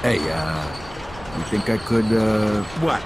Hey, uh, you think I could, uh... What?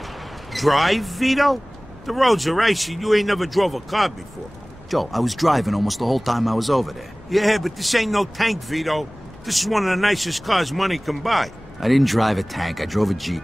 Drive, Vito? The roads are icy. You ain't never drove a car before. Joe, I was driving almost the whole time I was over there. Yeah, but this ain't no tank, Vito. This is one of the nicest cars money can buy. I didn't drive a tank, I drove a Jeep.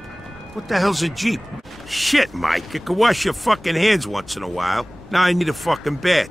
What the hell's a Jeep? Shit, Mike, it can wash your fucking hands once in a while. Now I need a fucking bed.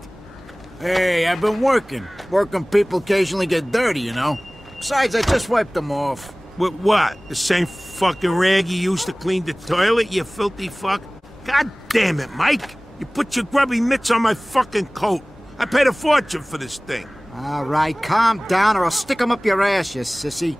Hey, I've been working. Working people occasionally get dirty, you know? Besides, I just wiped them off. With what? The same fucking rag you used to clean the toilet, you filthy fuck? God damn it, Mike! You put your grubby mitts on my fucking coat. I paid a fortune for this thing. All right, calm down or I'll stick them up your ass, you sissy.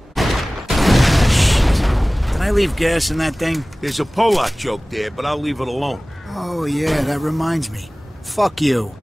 Did I leave gas in that thing? There's a Polak joke there, but I'll leave it alone. Oh, yeah, that reminds me. Fuck you.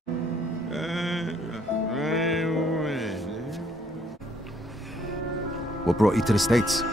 What brought you to the States?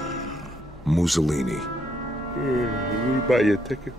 Mussolini. we buy you a ticket.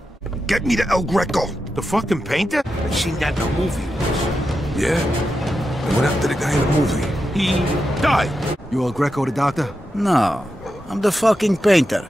Get me to El Greco. The fucking painter? I seen that in a movie once. Yeah? And what happened to the guy in the movie? He died. You El Greco the doctor? No, I'm the fucking painter.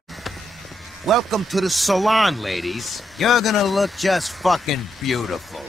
Welcome to the salon, ladies. You're gonna look just fucking beautiful.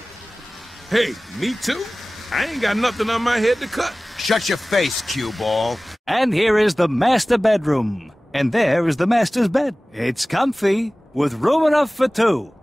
Hey, me too? I ain't got nothing on my head to cut. Shut your face, cue ball. And here is the master bedroom. And there is the master's bed. It's comfy, with room enough for two.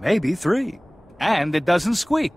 Maybe three. And it doesn't squeak.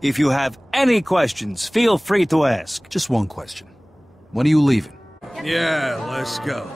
If you have any questions, feel free to ask. Just one question. When are you leaving? Yeah, let's go.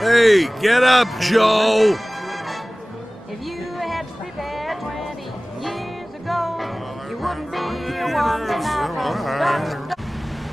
Hey, get up, Joe! If you had prepared 20 years ago, you wouldn't be wandering out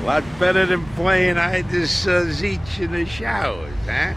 on the Lot better than playing I just uh, Zeech in the showers, huh?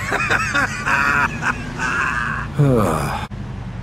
oh,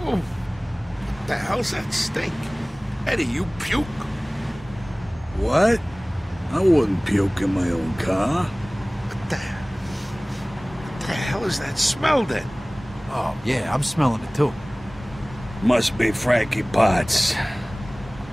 what the hell's that stink? Eddie, you puke? What? I wouldn't puke in my own car. What the, what the hell is that smell then? Oh, yeah, I'm smelling it too. Must be Frankie Potts.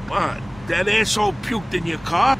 What? That asshole puked in your car?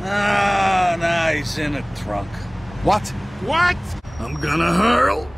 Ah, nah, he's in a trunk. What? What? I'm gonna hurl.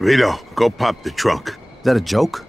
Vito, go pop the trunk. Is that a joke?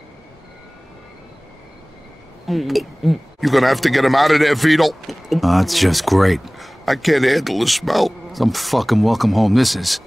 You're gonna have to get him out of there, Vito. Oh, that's just great. I can't handle the smell. Some fucking welcome home this is.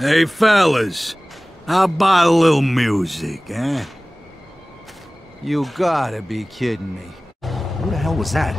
Hey, fellas. How about a little music, eh? You gotta be kidding me. Who the hell was that?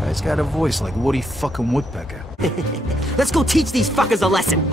Guy's got a voice like Woody fucking Woodpecker. Let's go teach these fuckers a lesson.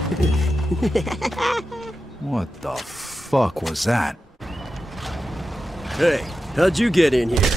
What the fuck was that? Hey, how'd you get in here?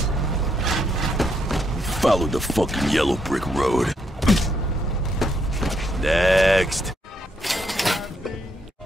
Followed the fucking yellow brick road. Next.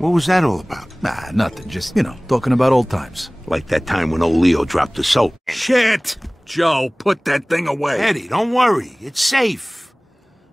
What was that all about? Nah, nothing. Just, you know, talking about old times. Like that time when old Leo dropped the soap. Shit! Joe, put that thing away. Eddie, don't worry. It's safe.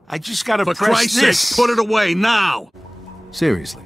I just gotta For press Christ's this. sake, put it away now! Seriously.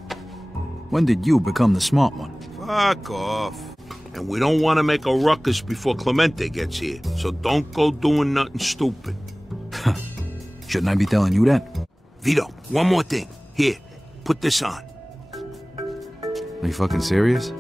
When did you become the smart one? Fuck off. And we don't want to make a ruckus before Clemente gets here, so don't go doing nothing stupid. Shouldn't I be telling you that? Vito, one more thing. Here, put this on. Are you fucking serious?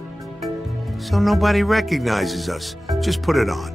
So nobody recognizes us. Just put it on.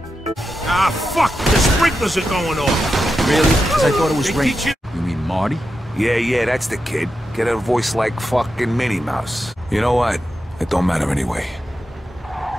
Ah, fuck! The sprinklers are going off! Really? Because I thought it was They rain. you- You mean Marty? Yeah, yeah, that's the kid. Get a voice like fucking Minnie Mouse. You know what? It don't matter anyway.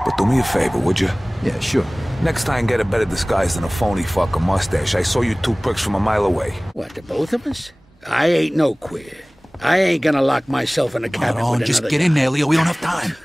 But do me a favor, would you? Yeah, sure. Next time, get a better disguise than a phony fucking mustache. I saw you two pricks from a mile away. What, the both of us? I ain't no queer. I ain't gonna lock myself in a Come cabin on, with just get guy. in there, Leo. We don't have time.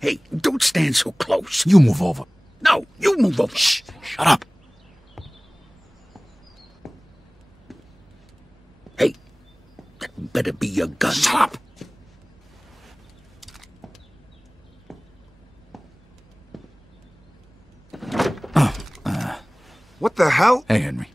Hey, don't stand so close. You move over. No, you move over. Shh. Shut up. Hey, that better be your gun. Shut up. What the hell? Hey, Henry.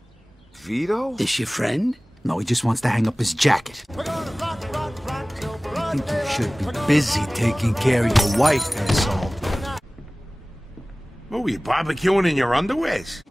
Vito? This your friend? No, he just wants to hang up his jacket. I think you should be busy taking care of your wife, asshole. Oh, you barbecuing in your underwears?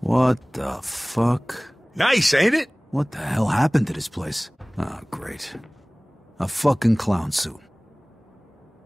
What the fuck? Nice, ain't it? What the hell happened to this place? Oh, great. A fucking clown suit.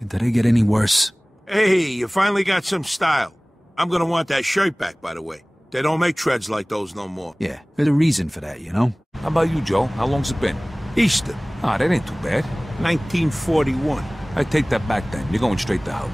Did it get any worse? Hey, you finally got some style. I'm gonna want that shirt back, by the way. They don't make treads like those no more. Yeah, there's a reason for that, you know? How about you, Joe? How long's it been? Easter, Ah, that ain't too bad. 1941. I take that back then. You're going straight to hell.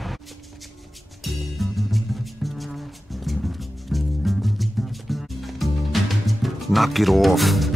Knock it off.